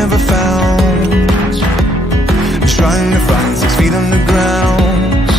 never found. I'm Trying to find six feet underground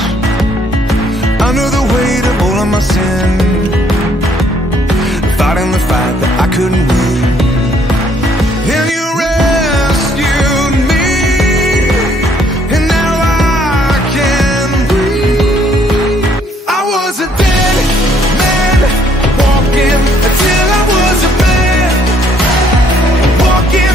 I know the weight of all of my sins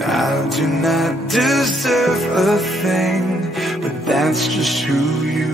I do not deserve a thing, but that's just who you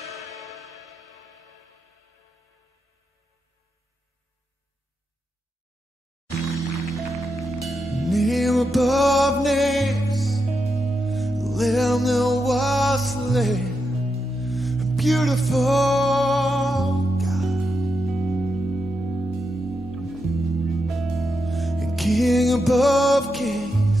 King above kings,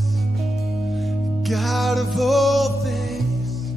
God of all things,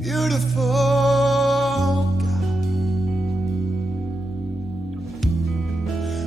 beautiful God.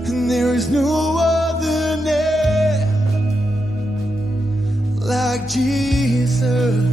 And there is no other name like Jesus.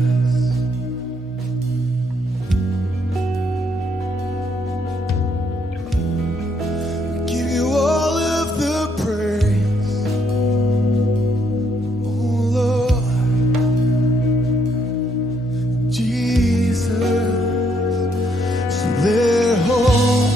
their hope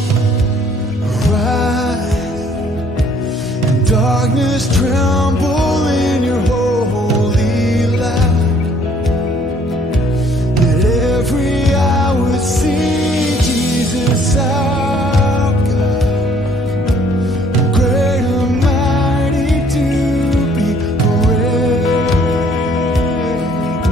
rise, and darkness tremble.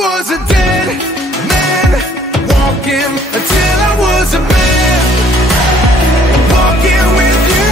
was a dead man walking until I was a man walking with you.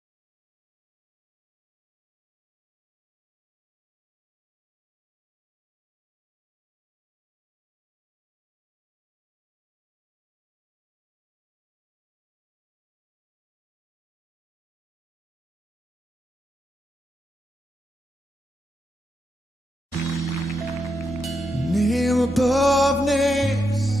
Above names,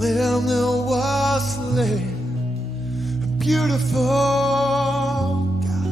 Lamb that was slain, beautiful God,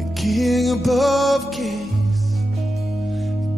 and King above kings,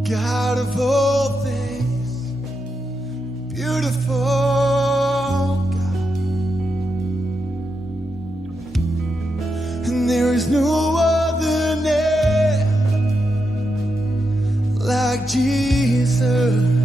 God of all things, beautiful God, and there is no other like Jesus.